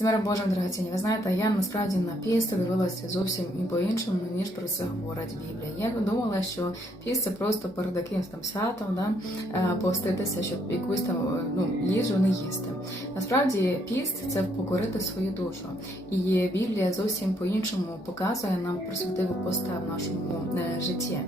З миром Божим, ви знаєте, я насправді на піст дивилася зовсім і по-іншому, ніж про це говорить Біблія. Я думала, що піст це просто перед якимось там святом, да, е, поститися, щоб якусь там е, ну, їжу не їсти. Насправді піст це покорити свою душу. І Біблія зовсім по-іншому показує нам про святиву поста в нашому е, житті.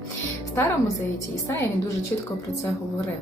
Старому завіті Ісая він дуже чітко про це говорив.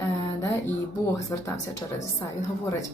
Е, да, і Бог звертався через Ісаю. Він говорить.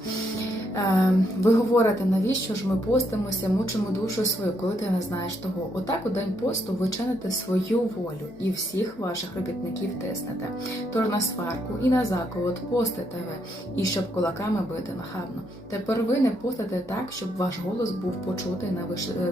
Е, ви говорите, навіщо ж ми постимося, мучимо душу свою, коли ти не знаєш того? Отак у день посту ви чините свою волю і всіх ваших робітників тиснете. Тож на сварку і на заколот постите ви, і щоб кулаками бити нахабно. Тепер ви не постите так, щоб ваш голос був почутий на е,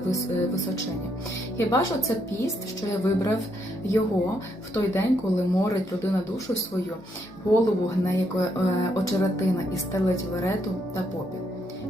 вис- височині. Хіба ж це піст, що я вибрав його в той день, коли морить людина душу свою, голову гне як е, очеретина і стелить верету та попіл?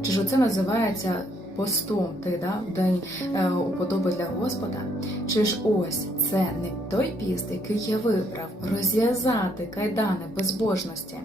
Чи ж оце називається постом ти да, в день е, уподоби для Господа? Чи ж ось це не той піст, який я вибрав, розв'язати кайдани безбожності,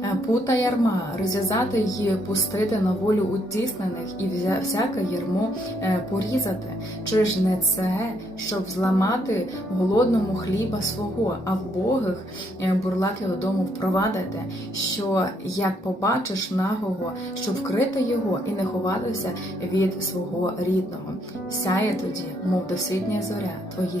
пута ярма, розв'язати її, пустити на волю утіснених і всяке ярмо е, порізати? Чи ж не це, щоб зламати голодному хліба свого, а вбогих е, бурлаків додому впровадити, що як побачиш нагого, щоб вкрити його і не ховатися від свого рідного. Сяє тоді, мов досвітня зоря, твоє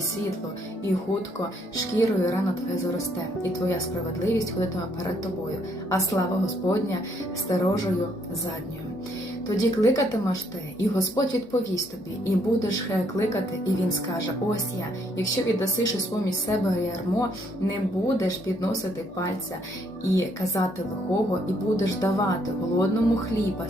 світло, і хутко шкірою рано твоє заросте, і твоя справедливість ходитиме перед тобою, а слава Господня стерожою задньою. Тоді кликатимеш ти, і Господь відповість тобі, і будеш е, кликати, і він скаже: Ось я. Якщо віддасиш у поміж себе ярмо, не будеш підносити пальця і казати лихого, і будеш давати голодному хліба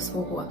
свого,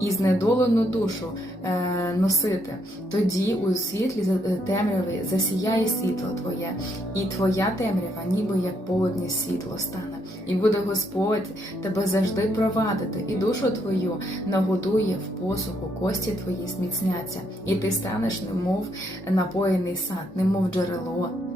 і знедолену душу е, носити. Тоді у світлі темряви засіяє світло твоє, і твоя темрява, ніби як полудні світло стане. І буде Господь тебе завжди провадити, і душу твою нагодує в посуху, кості твої зміцняться, і ти станеш, немов напоєний сад, немов джерело.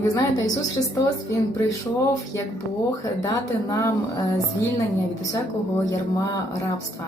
І ви знаєте, Ісус Христос Він прийшов як Бог дати нам е, звільнення від усякого ярма рабства.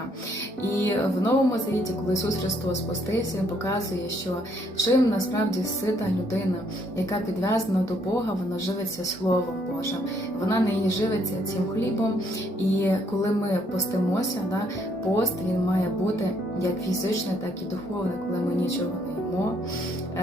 І в новому завіті, коли Ісус Христос постився, Він показує, що чим насправді сита людина, яка підв'язана до Бога, вона живиться Словом Божим. Вона не живиться цим хлібом. І коли ми постимося, да, пост він має бути як фізичний, так і духовний, коли ми нічого не їмо,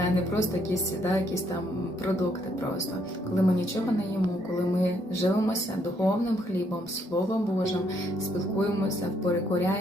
не просто якісь, да, якісь там продукти просто. Коли ми нічого не їмо, коли ми живемося духовним хлібом, Словом Божим, спілкуємося, перекоряємо.